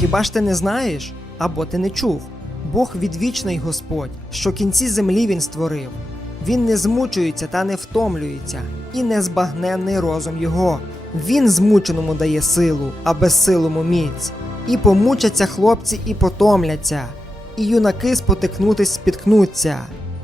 Хіба ж ти не знаєш? Або ти не чув? Бог відвічний Господь, що кінці землі він створив. Він не змучується та не втомлюється, і незбагненний розум його. Він змученому дає силу, а безсилому міць. І помучаться хлопці, і потомляться, і юнаки спотикнутись спіткнуться.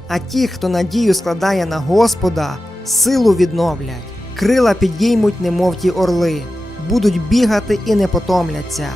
А ті, хто надію складає на Господа, силу відновлять, крила підіймуть, немов ті орли, будуть бігати і не потомляться,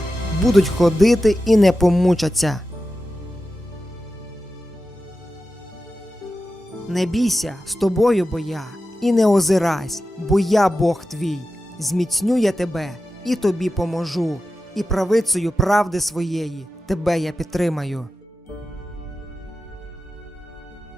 будуть ходити і не помучаться. Не бійся, з тобою бо я, і не озирайсь, бо я Бог твій, зміцню я тебе і тобі поможу, і правицею правди своєї тебе я підтримаю.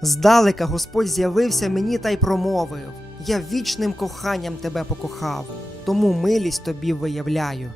Здалека Господь з'явився мені та й промовив: Я вічним коханням тебе покохав, тому милість тобі виявляю.